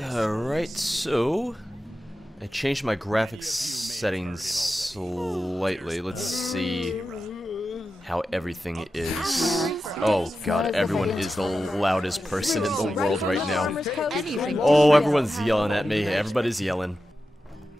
Alright, so... I changed my graphics settings slightly. Let's see how everything is. Oh god, everyone is the loudest person in the world right now. Oh, everyone's yelling at me. Everybody's yelling.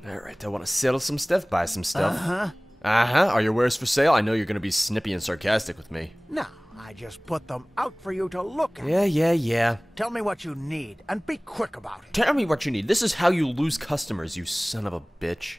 Alright, I want to settle some stuff, buy some stuff. Uh-huh. Uh-huh. Are your wares for sale? I know you're going to be snippy and sarcastic with me. No, I just put them out for you to look at. Yeah, yeah, yeah. Tell me what you need, and be quick about it. Tell me what you need. This is how you lose customers, you son of a bitch.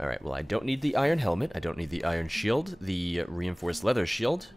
Alright, well, I don't need the iron helmet. I don't need the iron shield, the reinforced leather shield,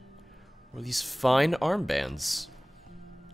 or these fine armbands.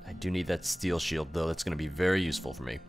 I do need that steel shield, though. That's going to be very useful for me.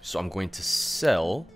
So I'm going to sell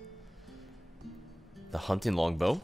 the hunting longbow.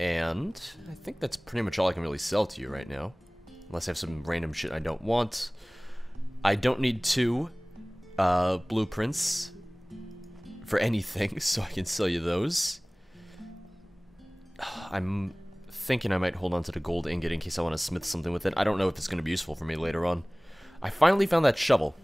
And I think that's pretty much all I can really sell to you right now. Unless I have some random shit I don't want. I don't need two uh, blueprints for anything, so I can sell you those. I'm thinking I might hold on to the gold ingot in case I want to smith something with it. I don't know if it's going to be useful for me later on. I finally found that shovel.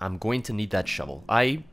I'm going to need that shovel. I...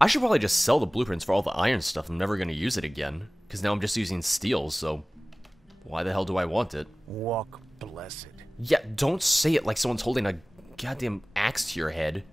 I should probably just sell the blueprints for all the iron stuff. I'm never going to use it again. Because now I'm just using steel, so... Why the hell do I want it? Walk blessed. Yeah, don't say it like someone's holding a goddamn axe to your head.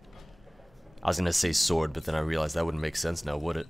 I was gonna say sword, but then I realized that wouldn't make sense now, would it?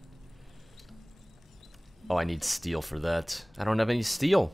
Oh, I need steel for that. I don't have any steel.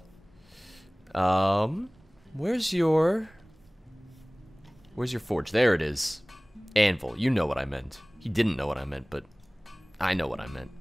Um, where's your... Where's your forge? There it is. Anvil. You know what I meant. He didn't know what I meant, but I know what I meant.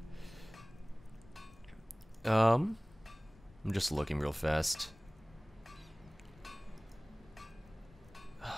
Um, I'm just looking real fast.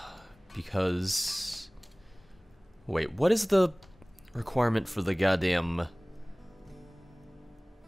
Because... Wait, what is the requirement for the goddamn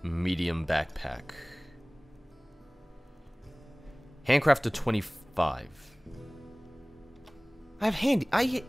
medium backpack? Handcraft to 25. I have handy... I...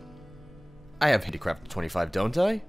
I have handicraft to 25, don't I?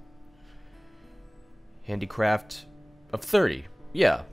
Handicraft of 30. Yeah.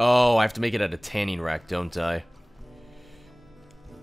Oh, I have to make it at a tanning rack, don't I?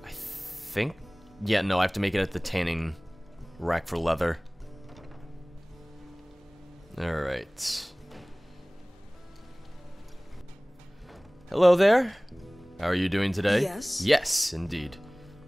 I think... Yeah, no, I have to make it at the tanning rack for leather. Alright. Hello there. How are you doing today? Yes. Yes, indeed.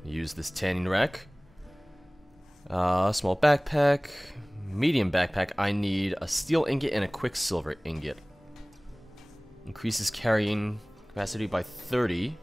Use this tanning rack. Uh, small backpack. Medium backpack. I need a steel ingot and a quicksilver ingot. Increases carrying capacity by 30.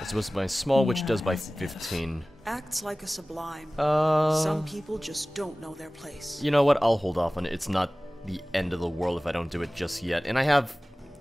As opposed to my small, which does by 15. Acts like a sublime. Uh, Some people just don't know their place. you know what? I'll hold off on it. It's not the end of the world if I don't do it just yet. And I have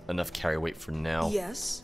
enough carry weight for now. Yes.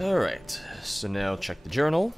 Alright, so now check the journal.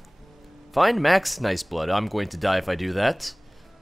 Find Max Niceblood. I'm going to die if I do that.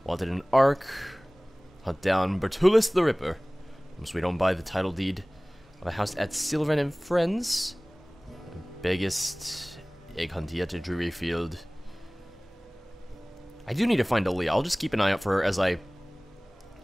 Wanted an arc. Hunt down Bertulus the Ripper. So we don't buy the title deed of a house at Sildren and Friends. The biggest egg hunt yet at Drury Field. I do need to find Aaliyah. I'll just keep an eye out for her as I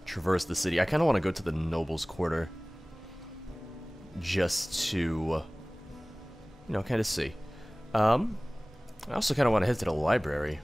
traverse the city. I kind of want to go to the Nobles Quarter. Just to, you know, kind of see. Um, I also kind of want to head to the library.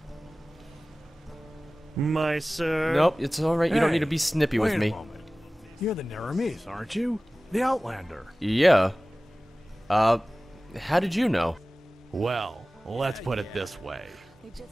My sir. Nope, it's alright. You don't need to be snippy with me. moment. You're the Nehrimese, aren't you? The Outlander. Yeah. Uh, how did you know? Well, let's put it this way.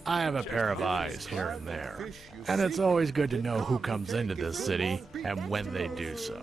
I have a pair of eyes here and there, and it's always good to know who comes into this city and when they do so.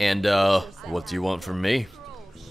And, uh, what do you want from me?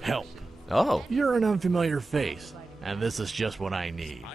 Help. Oh, You're an unfamiliar face, and this is just what I need.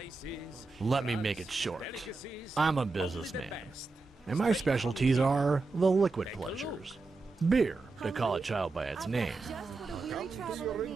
Let me make it short. I'm a businessman, and my specialties are the liquid pleasures. Beer, to call a child by its name.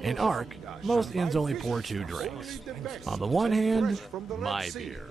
In Ark, most inns only pour two drinks. On the one hand, my beer.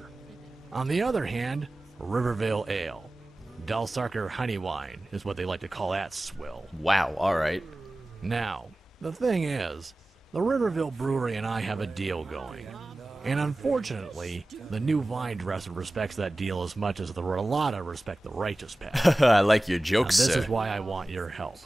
On the other hand, Rivervale Ale. Dalsarker honey wine is what they like to call that swill. wow, alright. Now, the thing is, the Rivervale Brewery and I have a deal going. And unfortunately, the new vine dresser respects that deal as much as the Rolata respect the righteous path. I like your Now, jokes, this sir. is why I want your help.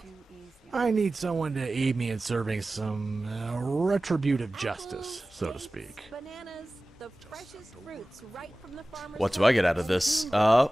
I need someone to aid me in serving some uh, retributive justice, so to speak. Bananas, the freshest fruits right from the farmer's What do I get out of this? Uh,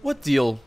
what deal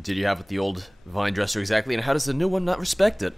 did you have with the old vine dresser exactly, and how does the new one not respect it?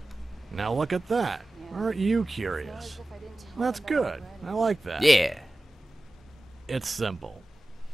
Now look at that. Aren't you curious? That's good. I like that. Yeah. It's simple.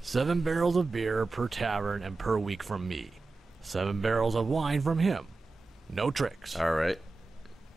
Seven barrels of beer per tavern and per week from me. Seven barrels of wine from him. No tricks. All right.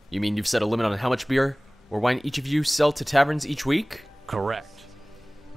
You mean you've set a limit on how much beer or wine each of you sell to taverns each week? Correct.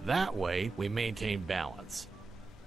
That way, we maintain balance.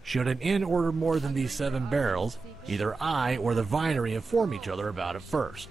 Should an inn order more than these seven barrels, either I or the vinery inform each other about it first.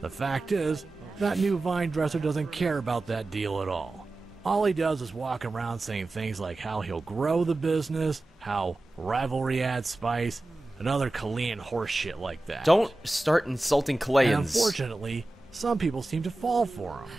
The fact is, that new vine dresser doesn't care about that deal at all. All he does is walk around saying things like how he'll grow the business, how rivalry adds spice, and other Kiléan horseshit like that. Don't start insulting And unfortunately, some people seem to fall for him.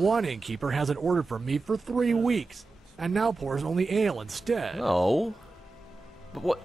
One innkeeper hasn't ordered from me for three weeks, and now pours only ale instead. No. But what?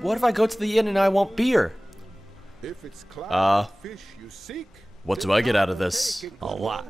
What if I go to the inn and I want beer? If it's cloud Uh, fish you seek, what do I get out of this? A lot.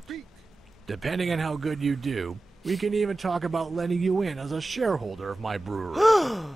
Depending on how good you do, we can even talk about letting you in as a shareholder of my brewery.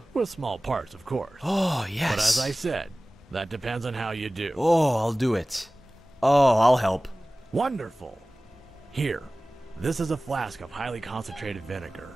With small parts, of course. Oh yes. But as I said, that depends on how you do. oh, I'll do it. Oh, I'll help. Wonderful. Here, this is a flask of highly concentrated vinegar.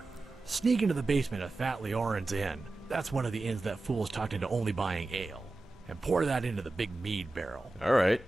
Sneak into the basement of Fat Leorin's Inn. That's one of the inns that fools talked into only buying ale. And pour that into the big mead barrel. All right.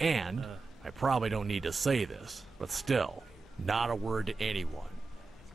And, I probably don't need to say this, but still, not a word to anyone.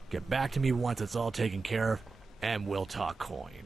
Get back to me once it's all taken care of, and we'll talk coin.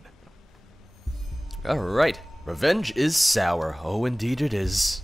All right. Revenge is sour. Oh, indeed it is.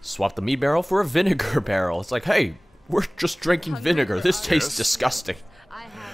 Swap the meat barrel for a vinegar barrel. It's like, hey, we're just drinking vinegar. This tastes disgusting.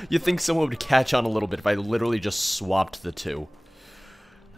You think someone would catch on a little bit if I literally just swapped the two.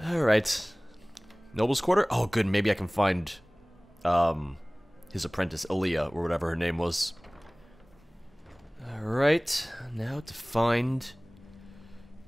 Alright. Noble's Quarter? Oh, good. Maybe I can find um, his apprentice, Aaliyah, or whatever her name was. Alright. Now to find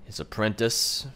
his apprentice.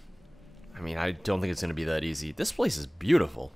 I mean, I don't think it's going to be that easy. This place is beautiful.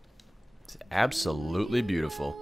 It's absolutely beautiful.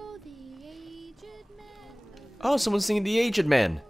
Oh, someone's singing The Aged Man.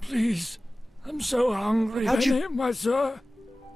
Please, I'm so hungry. How'd you- penny, my sir?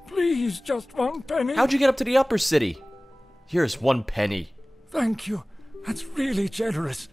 Please, just one penny. How'd you get up to the upper city? Here's one penny. Thank you. That's really generous.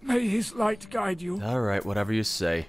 May his light guide you. Alright, whatever you say.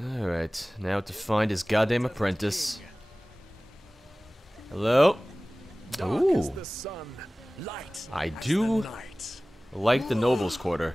Alright, now to find his goddamn apprentice. Hello? Ooh, the sun, light I do like the Noble's Quarter.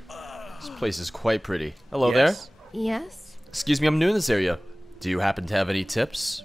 This place is quite pretty. Hello there. Yes? Excuse me, I'm new in this area. Do you happen to have any tips?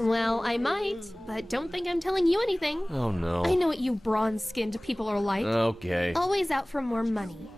Well, I might, but don't think I'm telling you anything. Oh no. I know what you bronze skinned people are like. Okay. Always out for more money.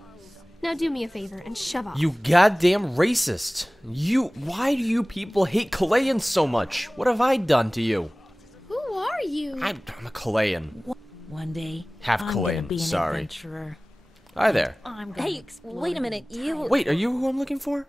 Now do me a favor and shove off. You goddamn racist. You. Why do you people hate Kiléans so much? What have I done to you? Who are you? I'm, I'm a Kiléan. One day, Half I'm gonna be an sorry. adventurer. Hi there. I'm gonna Hey, wait a minute. You. Wait, are you who I'm looking for?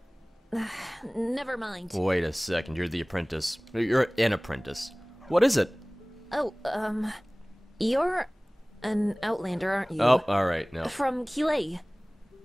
Never mind. Wait a second, you're the apprentice. You're an apprentice. What is it? Oh, um. You're an outlander, aren't you? Oh, alright, no. From Kile.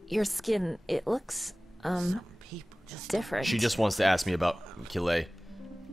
Your skin, it looks, um, people just different. She just wants to ask me about Kile.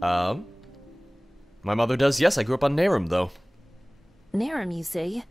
Um? My mother does, yes, I grew up on Nehrim, though. Nehrim, you say?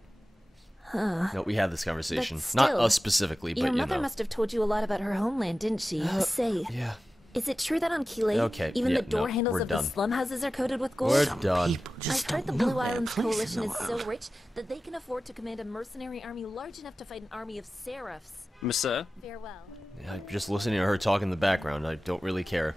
No, we had this conversation. But Not us specifically, but Your you mother know. must have told you a lot about her homeland, didn't she? Uh, say, Yeah. is it true that on Kile, Okay, even yeah, the door no, handles of done. the slum houses are coated with gold? We're Some done. just I've heard the Blue Islands coalition is so rich that they can afford to command a mercenary army large enough to fight an army of seraphs. Monsieur? Uh? Farewell. Yeah, just listening to her talk in the background, I don't really care.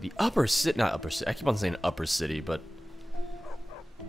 The upper city, not upper city, I keep on saying upper city, but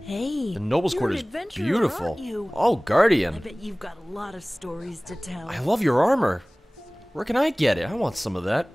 Hey, the Noble's you're Court is beautiful. aren't you? Oh, I Guardian. bet you've got a lot of stories to tell. I love your armor. Where can I get it? I want some of that.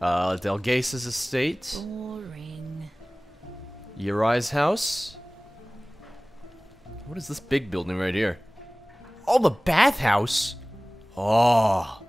Uh, Delgase's estate. Boring. Uri's house. What is this big building right here? Oh, the bathhouse. Oh.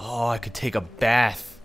Oh, I could take a bath.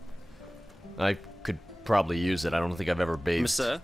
I could probably use it. I don't think I've ever bathed. Monsieur?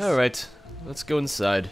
Alright, let's go inside.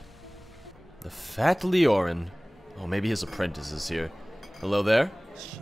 The Fat Leorin. Oh, maybe his apprentice is here. Hello there?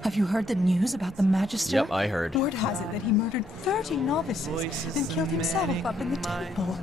Have you heard the news about the Magister? Yep, I heard. Word has it that he murdered 30 novices, and killed himself up in the temple.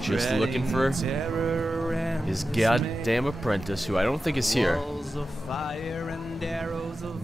Just looking for his goddamn apprentice, who I don't think is here.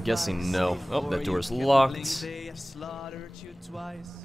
Guessing no. Oh, that door's locked.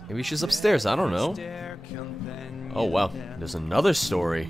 Maybe she's upstairs, I don't know. Oh wow, there's another story.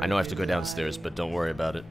I know I have to go downstairs, but don't worry about it.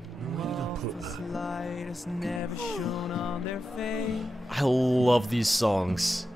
I love these songs.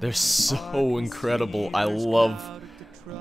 They're so incredible. I love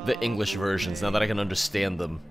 the English versions now that I can understand them.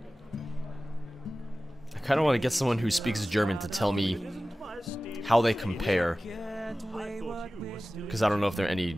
I kind of want to get someone who speaks German to tell me how they compare. Because I don't know if there are any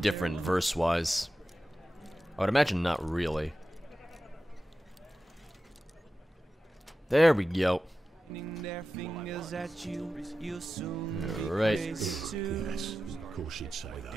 different verse-wise. I would imagine not really. There we go. Alright. Yes, of course you'd say that.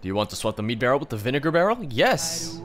Do you want to swap the meat barrel with the vinegar barrel? Yes!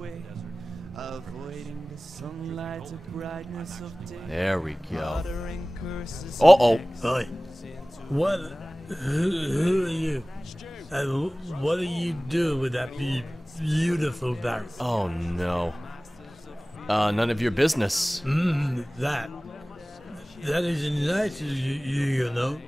There we go. Uh-oh. Hi. What? Who, who are you? And what do you do with that be beautiful barrel? Oh no. Uh, none of your business. Mmm, that. That is nice of you, you, you know.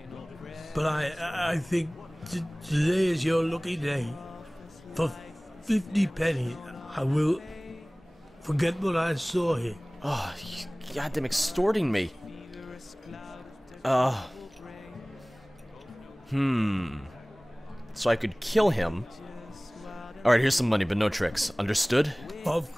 But I, I think t- today is your lucky day. For 50 pennies, I will forget what I saw here. Oh, you goddamn extorting me. Uh. Hmm. So I could kill him. Alright, here's some money, but no tricks. Understood? Of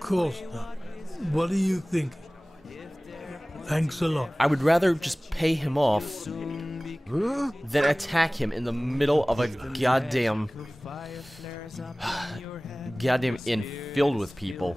course not. What do you think? Thanks a lot. I would rather just pay him off than attack him in the middle of a goddamn goddamn inn filled with people.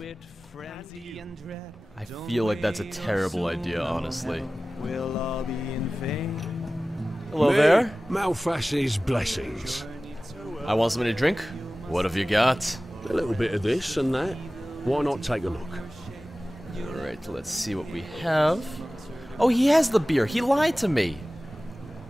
I feel like that's a terrible idea, honestly. Hello Me, there. Malphas's blessings. I want something to drink. What have you got? A little bit of this and that. Why not take a look? Alright, let's see what we have. Oh, he has the beer. He lied to me.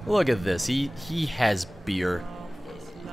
Look at this. He he has beer.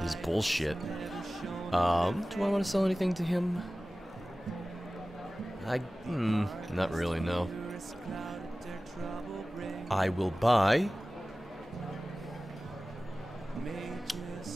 His bullshit. Um, do I want to sell anything to him? I hmm, not really, no. I will buy.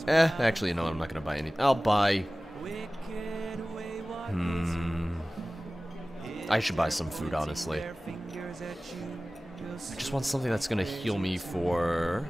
Eh, actually, no, I'm not gonna buy anything. I'll buy. Hmm. I should buy some food, honestly. I just want something that's gonna heal me for...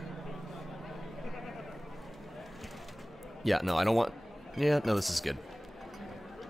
Yeah, no, I don't want... Yeah, no, this is good.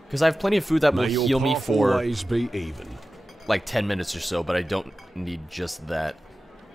Because I have plenty of food that will May heal me for... be even. Like 10 minutes or so, but I don't need just that.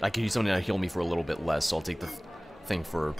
I could use something that'll heal me for a little bit less, so I'll take the th thing for...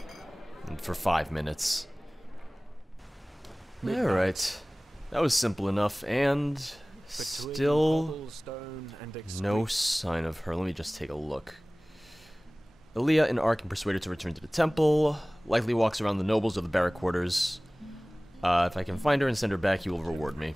for 5 minutes. Alright. That was simple enough, and... Still no sign of her. Let me just take a look. Aaliyah and Ark can persuade her to return to the temple. Likely walks around the nobles or the barrack quarters. Uh, if I can find her and send her back, he will reward me.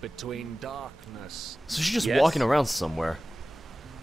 Between darkness. So she's just Yes. walking around somewhere.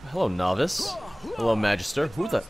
Hello, novice. Hello, magister. Who the?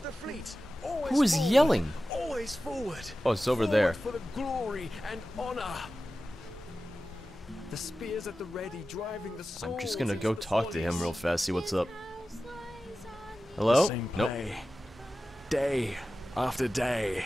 Who is yelling? Always forward. Oh, it's over there. For the glory and honor. The spears at the ready, driving the I'm just gonna go talk to him real fast, see what's up. Hello? same Nope. play. Day after day.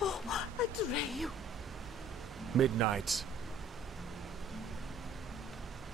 Oh, Atreyu. Midnight.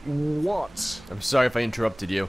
What? I'm sorry if I interrupted you.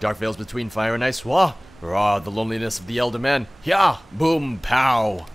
Dark veils between fire and ice. Wah! Rah, the loneliness of the elder man. Yeah! Boom! Pow!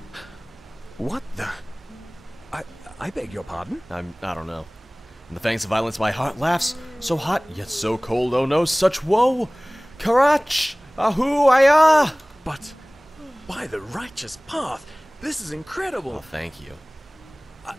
What the? I I beg your pardon? I'm, I don't know. In the fangs of violence, my heart laughs. So hot, yet so cold. Oh no, such woe! Karach! Ahu! Aya! But by the righteous path, this is incredible. Oh, thank you. I,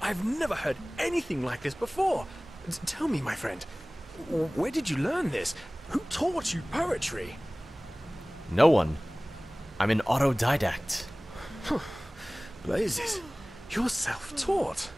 I've never heard anything like this before. T- tell me, my friend, where did you learn this? Who taught you poetry? No one. I'm an autodidact. Blazes, you're self-taught.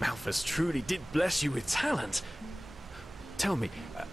Malphas truly did bless you with talent. Tell me, uh,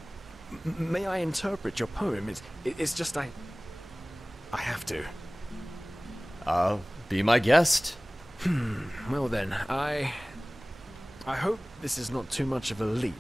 may I interpret your poem? It's, it's just I... I have to. Uh, be my guest. Hmm, well then, I... I hope this is not too much of a leap,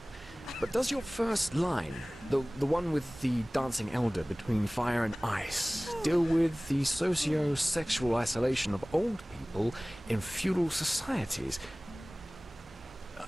but does your first line, the, the one with the dancing elder between fire and ice, deal with the socio-sexual isolation of old people in feudal societies?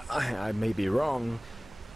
I, I may be wrong,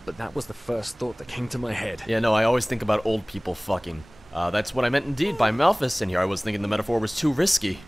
but that was the first thought that came to my head. Yeah, no, I always think about old people fucking. Uh, that's what I meant indeed by Malphas, and here I was thinking the metaphor was too risky.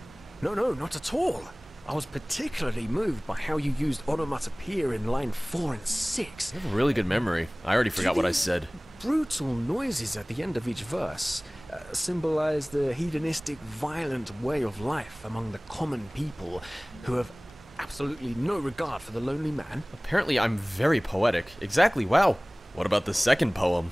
No, no, not at all. I was particularly moved by how you used onomatopoeia in line 4 and 6. I have a really good memory. I already forgot what I said. Brutal noises at the end of each verse uh, symbolize the hedonistic, violent way of life among the common people who have absolutely no regard for the lonely man. Apparently I'm very poetic. Exactly, wow. What about the second poem?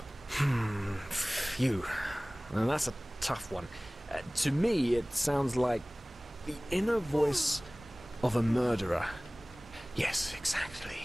Hmm, phew. Well, that's a tough one. Uh, to me, it sounds like the inner voice of a murderer. Yes, exactly.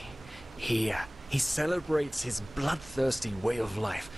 He, uh, he celebrates his bloodthirsty way of life.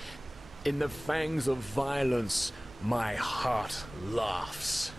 In the fangs of violence, my heart laughs.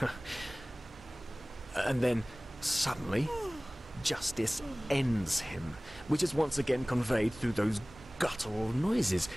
and then, suddenly, justice ends him, which is once again conveyed through those guttural noises.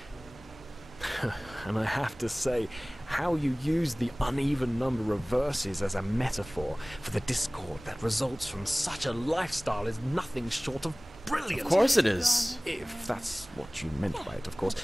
and I have to say, how you use the uneven number of verses as a metaphor for the discord that results from such a lifestyle is nothing short of brilliant. Of course it is. If that's what you meant by it, of course.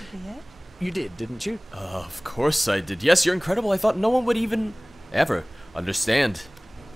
You did, didn't you? Uh, of course I did. Yes, you're incredible. I thought no one would even, ever, understand.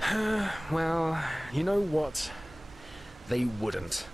well, you know what? They wouldn't.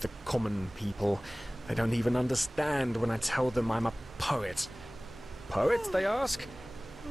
The common people, they don't even understand when I tell them I'm a poet. Poet, they ask?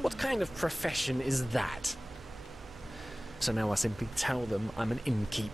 What kind of profession is that? So now I simply tell them I'm an innkeep.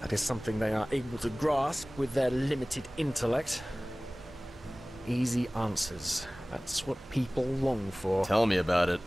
That is something they are able to grasp with their limited intellect. Easy answers. That's what people long for. Tell me about it.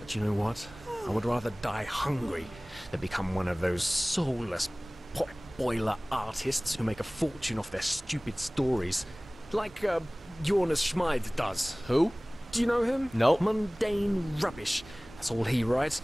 But you know what? I would rather die hungry than become one of those soulless pot boiler artists who make a fortune off their stupid stories. Like, uh, Jonas Schmid does. Who? Do you know him? No. Mundane rubbish. That's all he writes.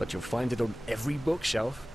But you'll find it on every bookshelf.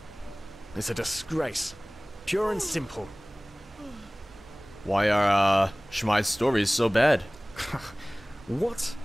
It's a disgrace. Pure and simple. Why are, uh, Schmid's stories so bad? What?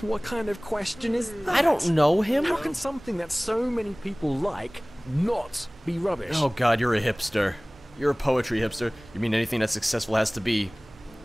What kind of question is that? I don't know him. How can something that so many people like not be rubbish? Oh god, you're a hipster. You're a poetry hipster. You mean anything that's successful has to be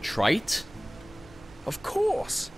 trite? Of course.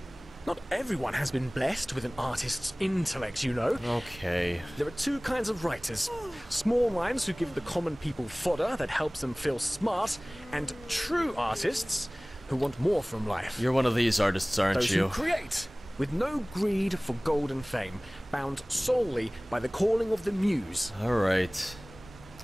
Not everyone has been blessed with an artist's intellect, you know. Okay. There are two kinds of writers. Small minds who give the common people fodder that helps them feel smart, and true artists who want more from life. You're one of these artists, aren't Those you? who create, with no greed for gold and fame, bound solely by the calling of the muse. Alright.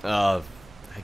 Uh, I,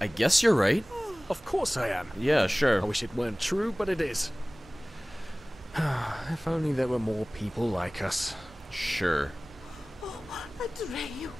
I guess you're right. Of course I am. Yeah, sure. I wish it weren't true, but it is. if only there were more people like us. Sure. Oh, Atreyu.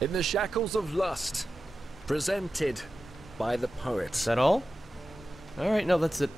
In the shackles of lust, presented by the Is poets. that all? Alright, no, that's it.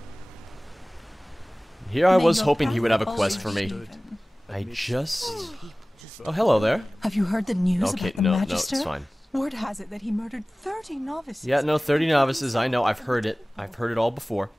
Here I was hoping he would have a quest for me. I oh, just... Oh, hello there. Have you heard the news Okay, about the no, no, Magister? it's fine. Word has it that he murdered 30 novices. Yeah, no, 30 novices, I know, I've heard it. I've heard it all before.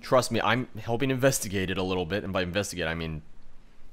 Trust me, I'm helping investigate it a little bit, and by investigate, I mean...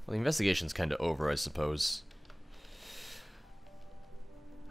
Well, the investigation's kind of over, I suppose.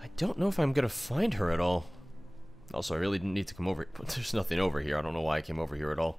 I don't know if I'm gonna find her at all. Also, I really didn't need to come over... There's nothing over here, I don't know why I came over here at all.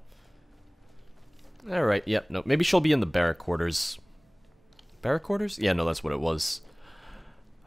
Alright, yep, no, maybe she'll be in the barrack quarters. Barrack quarters? Yeah, no, that's what it was.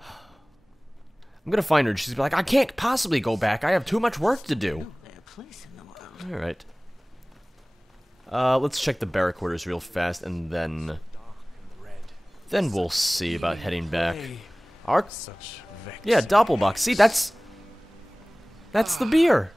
I'm gonna find her and she's gonna be like, I can't possibly go back. I have too much work to do. Alright. Uh, let's check the barrack quarters real fast and then... Then we'll see about heading back. Our... Yeah, Doppelbock. See, that's... That's the beer.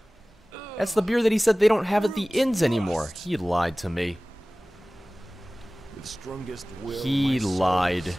That's the beer that he said they don't have at the inns anymore. He lied to me. With strongest will. He lied.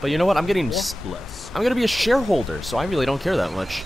But you know what? I'm getting. Yes, bless. I'm gonna be a shareholder, so I really don't care that much.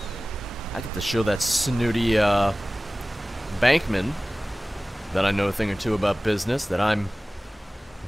I get to show that snooty uh, bankman that I know a thing or two about business. That I'm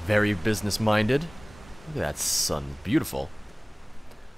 very business-minded. Look at that sun, beautiful.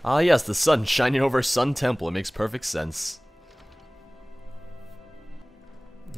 Ah, yes, the sun shining over Sun Temple. It makes perfect sense.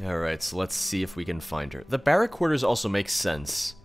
Alright, so let's see if we can find her. The barrack quarters also make sense.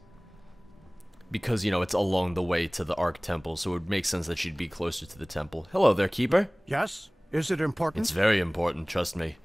Because, you know, it's along the way to the Ark Temple, so it would make sense that she'd be closer to the temple. Hello there, Keeper. Yes? Is it important? It's very important, trust me.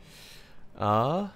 Uh...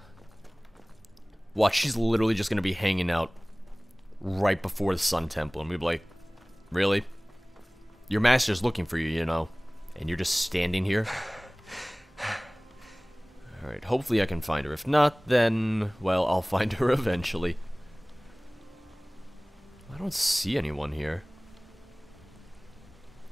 Watch, she's literally just gonna be hanging out right before the Sun Temple, and we'd be like, Really? Your master's looking for you, you know, and you're just standing here? Alright, hopefully I can find her. If not, then, well, I'll find her eventually. I don't see anyone here.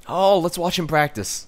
Oh, let's watch him practice.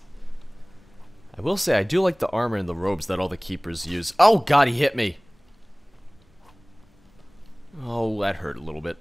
I will say, I do like the armor and the robes that all the keepers use. Oh god, he hit me! Oh, that hurt a little bit.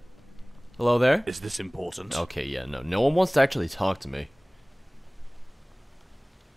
Hello there? Is this important? Okay, yeah, no. No one wants to actually talk to me.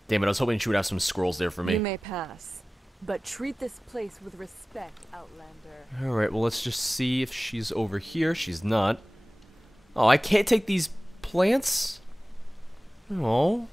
Damn it, I was hoping she would have some scrolls there for me. You me. may pass, but treat this place with respect, Outlander. Alright, well, let's just see if she's over here. She's not. Oh, I can't take these plants? Oh.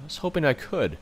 I was hoping I could.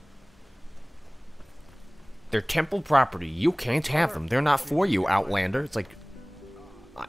They're temple property. You can't have them. They're not for you, Outlander. It's like... I,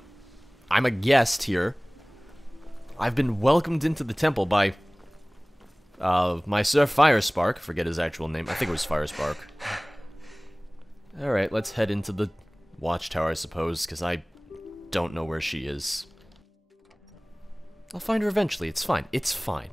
I'm a guest here. I've been welcomed into the temple by... Uh, my Sir Firespark. Forget his actual name. I think it was Firespark. Alright, let's head into the watchtower, I suppose, because I don't know where she is. I'll find her eventually. It's fine. It's fine.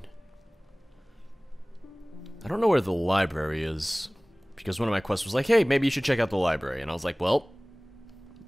I don't know where the library is, because one of my quests was like, hey, maybe you should check out the library. And I was like, well,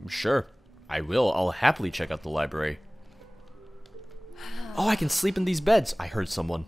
sure. I will. I'll happily check out the library. Oh, I can sleep in these beds. I heard someone.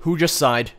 Who just sighed?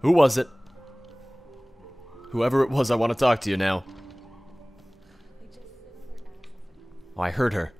Who was it? Whoever it was, I want to talk to you now. Oh, I heard her.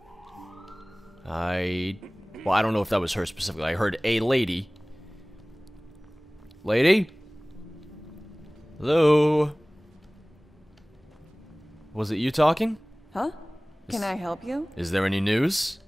I... Well, I don't know if that was her specifically. I heard a lady. Lady? Hello? Was it you talking? Huh? Can I help you? Is there any news?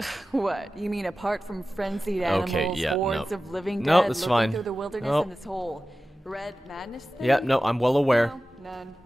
What? You mean apart from frenzied animals, Okay, yeah, hordes no. of living No, dead that's looking fine. through the wilderness Nope. and this whole red madness thing? Yeah, no, I'm well aware. No, none.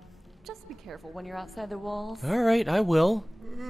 Just be careful when you're outside the walls. Alright, I will.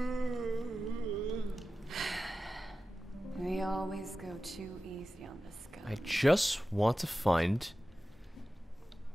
We always go too easy on this guy. I just want to find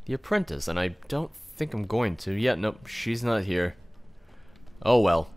the apprentice, and I don't think I'm going to. Yeah, nope, she's not here. Oh well.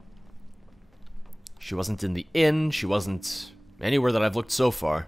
She wasn't in the inn, she wasn't anywhere that I've looked so far.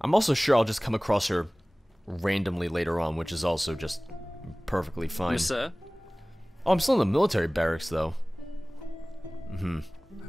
I'm also sure I'll just come across her randomly later on, which is also just perfectly fine. Yes, sir. Oh, I'm still in the military barracks, though. Mm-hmm.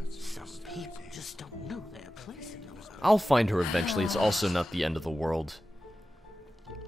Some people just don't know their place in the world. I'll find her eventually. It's also not the end of the world.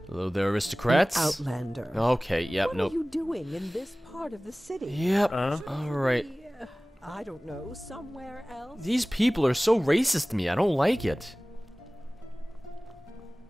Hello there, aristocrats. Outlander. Okay, yep, what nope. are you doing in this part of the city? Yep. Alright. Uh, I don't know, somewhere else? These people are so racist to me. I don't like it.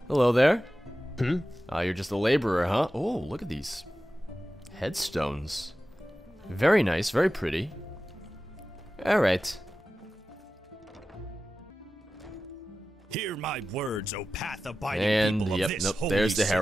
Hello there. Hmm? Ah, you're just a laborer, huh? Oh, look at these. Headstones. Very nice, very pretty. Alright. Hear my words, O path-abiding And, people yep, of this nope, holy there's the city.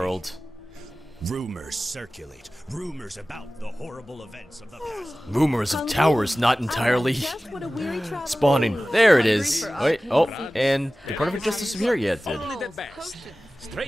Herald. Rumors circulate. Rumors about the horrible events of the past. Rumors of towers not entirely spawning. There it is. Wait, oh, and did part of it just disappear? Yeah, it did.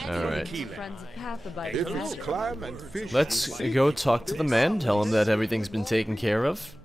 Alright. Of Path If it's climb and fish, Let's go talk to the man, tell him that everything's been taken care of.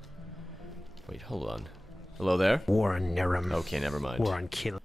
Wait, hold on. Hello there? War on Nehrim. Okay, never mind. War on Kill.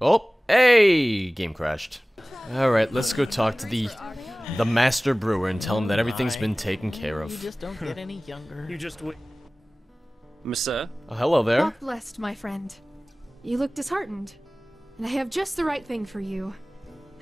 Oh, hey! Game crashed. Alright, let's go talk to the the master brewer and tell him that oh everything's been taken care of. You just don't get any younger. You just wait. Monsieur? Uh? Oh, hello there. God blessed, my friend. You look disheartened, and I have just the right thing for you.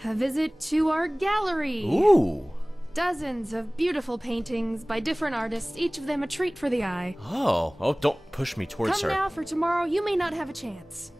A visit to our gallery. Ooh. Dozens of beautiful paintings by different artists, each of them a treat for the eye. Oh, oh, don't push me towards Come her. now, for tomorrow you may not have a chance.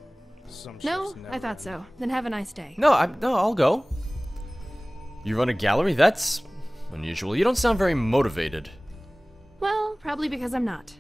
No, I thought so. Then have a nice day. No, I'm no, I'll go. You run a gallery? That's unusual. You don't sound very motivated. Well, probably because I'm not.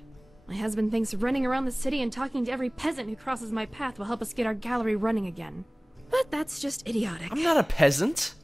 My husband thinks running around the city and talking to every peasant who crosses my path will help us get our gallery running again. But that's just idiotic. I'm not a peasant.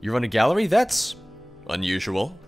You run a gallery? That's unusual.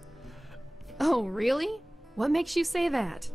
Oh, really? What makes you say that?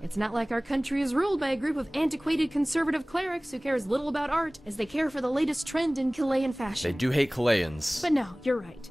It's not like our country is ruled by a group of antiquated conservative clerics who care as little about art as they care for the latest trend in Kiléan fashion. They do hate Kiléans. But no, you're right.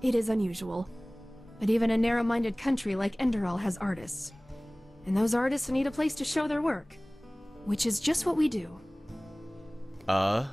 It is unusual. But even a narrow-minded country like Enderal has artists. And those artists need a place to show their work. Which is just what we do. Uh,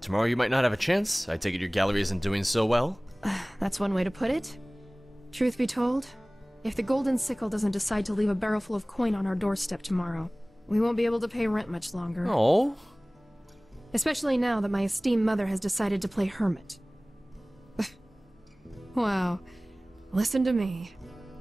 tomorrow you might not have a chance. I take it your gallery isn't doing so well. That's one way to put it. Truth be told, if the Golden Sickle doesn't decide to leave a barrel full of coin on our doorstep tomorrow, we won't be able to pay rent much longer. Oh. Especially now that my esteemed mother has decided to play hermit. wow. Listen to me.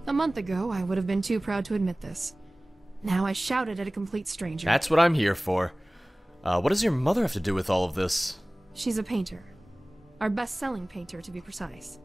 A month ago, I would have been too proud to admit this. Now I shouted at a complete stranger. That's what I'm here for. Uh, what does your mother have to do with all of this? She's a painter. Our best-selling painter, to be precise.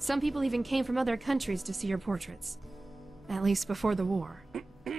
Some people even came from other countries to see her portraits. At least before the war.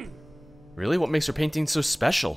Really? What makes her painting so special?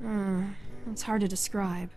Hmm, it's hard to describe.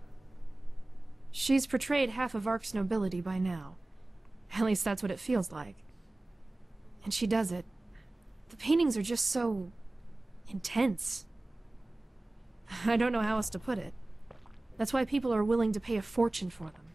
She's portrayed half of Ark's nobility by now. At least that's what it feels like. And she does it. The paintings are just so... intense. I don't know how else to put it. That's why people are willing to pay a fortune for them.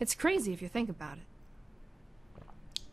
It's crazy if you think about it.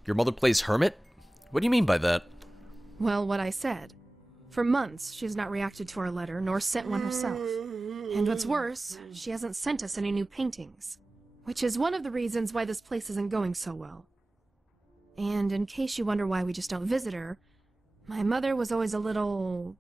Your mother plays hermit? What do you mean by that? Well, what I said. For months, she's not reacted to our letter, nor sent one herself. And what's worse, she hasn't sent us any new paintings. Which is one of the reasons why this place isn't going so well. And in case you wonder why we just don't visit her, my mother was always a little...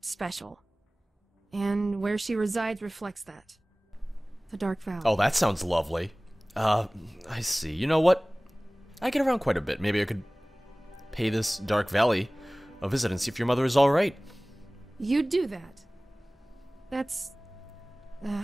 special. And where she resides reflects that. The Dark Valley. Oh, that sounds lovely. Uh, I see. You know what? I get around quite a bit. Maybe I could pay this Dark Valley a visit and see if your mother is alright. You'd do that. That's. Uh,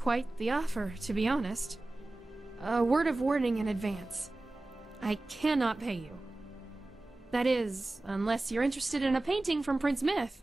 quite the offer, to be honest. A word of warning in advance. I cannot pay you. That is, unless you're interested in a painting from Prince Myth.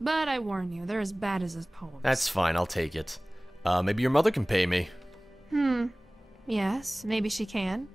But I warn you, they're as bad as his poems. That's fine, I'll take it. Uh, maybe your mother can pay me. Hmm. Yes, maybe she can.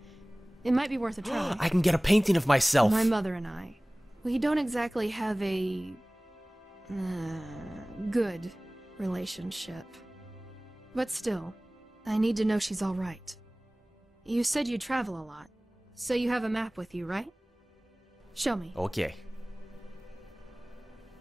It might be worth a try. I can get a painting of myself. My mother and I. We don't exactly have a. Uh, good relationship. But still, I need to know she's alright. You said you travel a lot, so you have a map with you, right? Show me. Okay.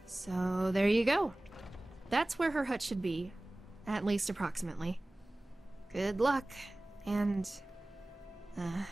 So there you go. That's where her hut should be, at least approximately. Good luck, and. Uh.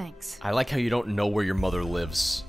Thanks. I like how you don't know where your mother lives.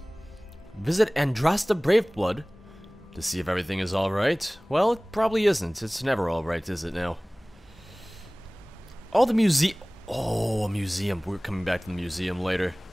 Visit Andrasta Braveblood to see if everything is alright. Well, it probably isn't. It's never alright, is it now? All the museum. Oh, a museum. We're coming back to the museum later.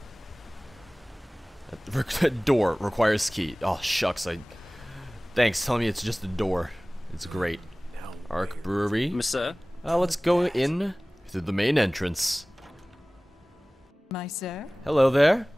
That door requires key. Oh, shucks. I. Thanks. Tell me it's just a door. It's great. Ark Brewery. Monsieur? Uh, let's go in through the main entrance. My sir? Hello there.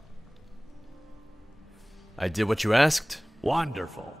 I did what you asked. Wonderful.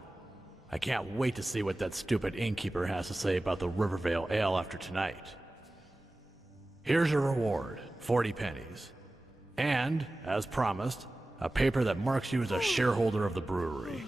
I can't wait to see what that stupid innkeeper has to say about the Rivervale Ale after tonight. Here's your reward 40 pennies. And, as promised, a paper that marks you as a shareholder of the brewery.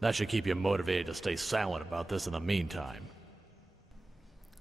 That should keep you motivated to stay silent about this in the meantime.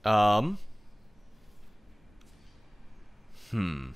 Um. Hmm.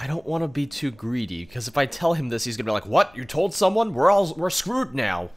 I don't want to be too greedy because if I tell him this, he's gonna be like, "What? You told someone? We're all we're screwed now."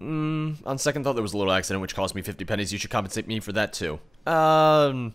Hmm. On second thought, there was a little accident which cost me 50 pennies. You should compensate me for that too. Um.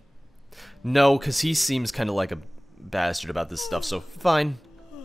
No, because he seems kind of like a bastard about this stuff. So fine.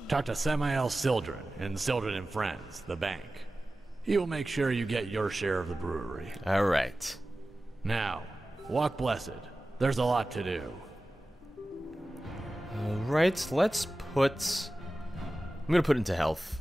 Talk to Samael Sildren and Sildren and Friends, the bank. He will make sure you get your share of the brewery. All right. Now, Walk blessed. There's a lot to do. Alright, let's put... I'm gonna put into health.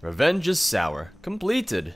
Revenge is sour. Completed.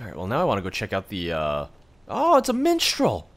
Alright, well now I want to go check out the, uh... Oh, it's a minstrel!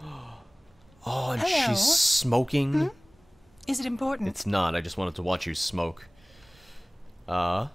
Oh, and Hello. she's smoking. Is it important? It's not, I just wanted to watch you smoke. Uh,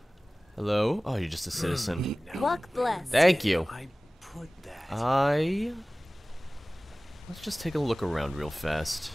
hello? Oh, you're just a citizen. Walk blessed. Thank you. I... Let's just take a look around real fast.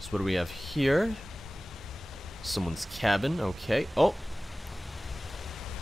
So what do we have here? Someone's cabin, okay. Oh!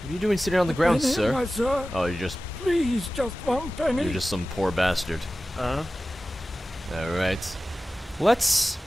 What are you doing sitting on the ground, sir? my sir. Oh, you're just... Please, just one penny. You're just some poor bastard. Uh? huh Alright. Let's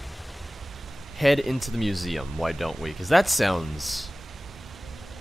head into the museum, why don't we? Because that sounds...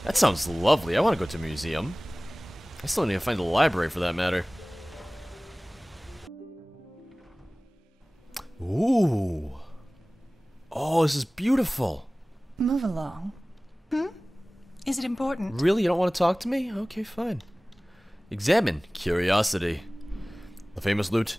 That sounds lovely. I want to go to a museum. I still need to find the library for that matter. Ooh. Oh, this is beautiful. Move along. Hmm? Is it important? Really? You don't want to talk to me? Okay, fine. Examine. Curiosity. The famous lute.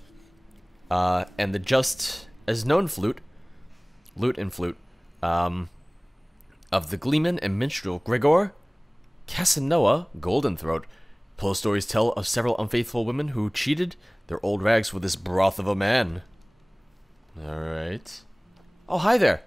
Uh, and the just as known flute. Lute and flute. Um, of the gleeman and minstrel Gregor Casanova Goldenthroat. Pillow stories tell of several unfaithful women who cheated their old rags with this broth of a man. Alright. Oh, hi there.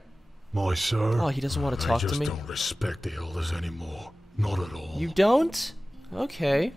My sir. Oh, he doesn't want to talk to me? I just don't respect the elders anymore. Not at all. You don't? Okay.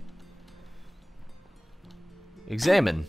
Examine.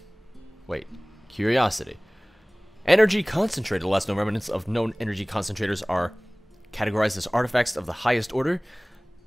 Wait. Curiosity. Energy concentrator. The last known remnants of known energy concentrators are categorized as artifacts of the highest order.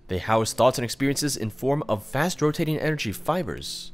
They house thoughts and experiences in form of fast rotating energy fibers.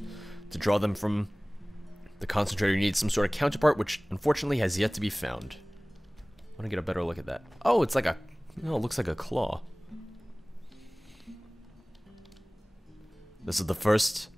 To draw them from the concentrator needs some sort of counterpart, which unfortunately has yet to be found. I want to get a better look at that. Oh, it's like a... No, it looks like a claw. This is the first...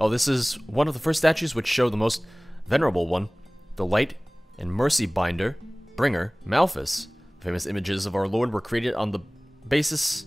Oh, this is one of the first statues which show the most venerable one. The Light and Mercy Binder, Bringer, Malphas. Famous images of our Lord were created on the basis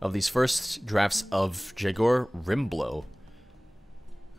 of these first drafts of Jagor Rimblow.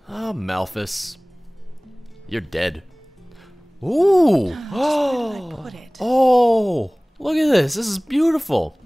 Ah, Malphas. You're dead. Ooh! Oh, put it? oh! Look at this. This is beautiful.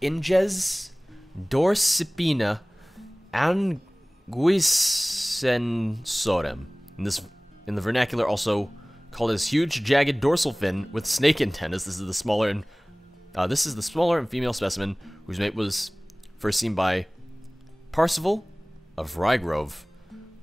Inges dorsipina anguisensorem. In this, in the vernacular, also called as huge, jagged dorsal fin with snake antennas. This is the smaller and uh, this is the smaller and female specimen whose mate was first seen by Parsival of Rygrove.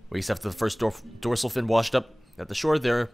Weeks after the first dor dorsal fin washed up at the shore, there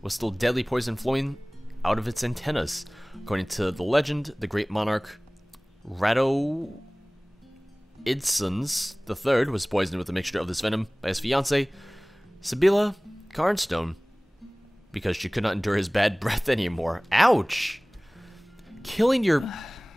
was still deadly poison flowing out of its antennas. According to the legend, the great monarch Rado Idsons III was poisoned with a mixture of this venom by his fiancée, Sibylla Carnstone, because she could not endure his bad breath anymore. Ouch! Killing your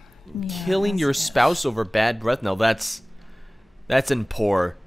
killing your spouse over bad breath. Now that's that's in poor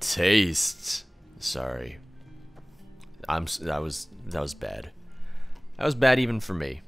taste. Sorry. I'm that was that was bad. That was bad even for me.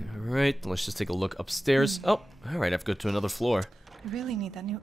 All right, let's just take a look upstairs. Hmm. Oh, all right, I've got to another floor. I really need that new.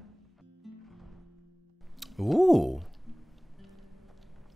Ooh.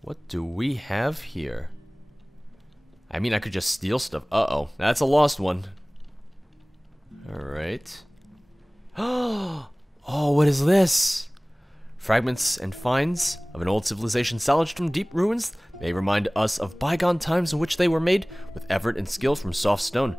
What do we have here? I mean, I could just steal stuff. Uh-oh. That's a lost one. Alright. Oh, what is this? Fragments and finds of an old civilization salvaged from deep ruins. may remind us of bygone times in which they were made with effort and skill from soft stone.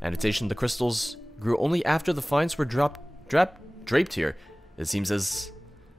Annotation, the crystals grew only after the finds were dropped, drap, draped here. It seems as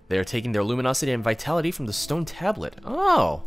they are taking their luminosity and vitality from the stone tablet. Oh.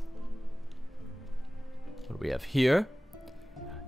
What do we have here?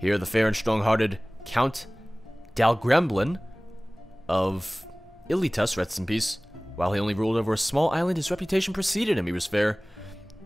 Here, the fair and strong-hearted Count Dalgremblin of Ilitas, rest in peace. While he only ruled over a small island, his reputation preceded him. He was fair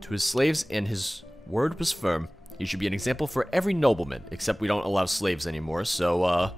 to his slaves, and his word was firm. He should be an example for every nobleman, except we don't allow slaves anymore, so, uh,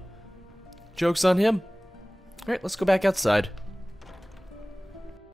joke's on him. Alright, let's go back outside.